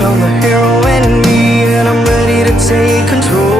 found the hero in me and I'm ready to take control.